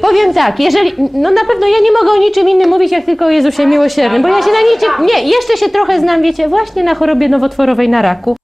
Powiem tak, jeżeli, no na pewno ja nie mogę o niczym innym mówić, jak tylko o Jezusie Miłosiernym, bo ja się na niczym, nie, jeszcze się trochę znam, wiecie, właśnie na chorobie nowotworowej na raku.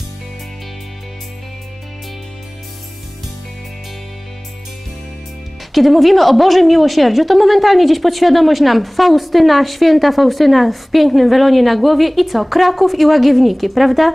Kiedy mówimy o Bożym Miłosierdziu, to momentalnie gdzieś podświadomość nam Faustyna, święta Faustyna w pięknym welonie na głowie i co? Kraków i Łagiewniki, prawda?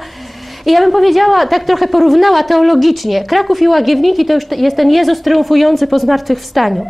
I ja bym powiedziała, tak trochę porównała teologicznie. Kraków i Łagiewniki to już jest ten Jezus triumfujący po zmartwychwstaniu.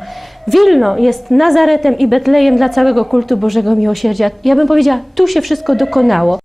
Wilno jest Nazaretem i Betlejem dla całego kultu Bożego Miłosierdzia. Ja bym powiedziała, tu się wszystko dokonało.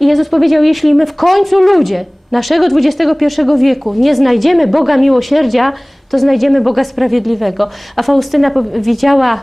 I Jezus powiedział, jeśli my w końcu ludzie naszego XXI wieku nie znajdziemy Boga miłosierdzia, to znajdziemy Boga sprawiedliwego. A Faustyna powiedziała,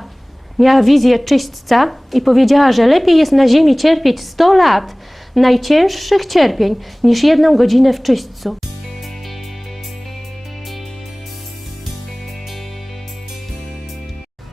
miała wizję czyśćca i powiedziała, że lepiej jest na ziemi cierpieć 100 lat najcięższych cierpień, niż jedną godzinę w czyśćcu.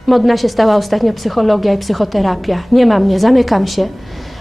Modna się stała ostatnio psychologia i psychoterapia. Nie ma mnie, zamykam się.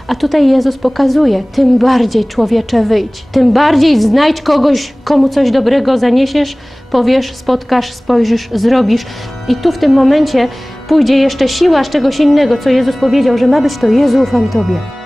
A tutaj Jezus pokazuje, tym bardziej człowiecze wyjdź, tym bardziej znajdź kogoś, komu coś dobrego zaniesiesz, powiesz, spotkasz, spojrzysz, zrobisz. I tu w tym momencie pójdzie jeszcze siła z czegoś innego, co Jezus powiedział, że ma być to Jezu, ufam Tobie.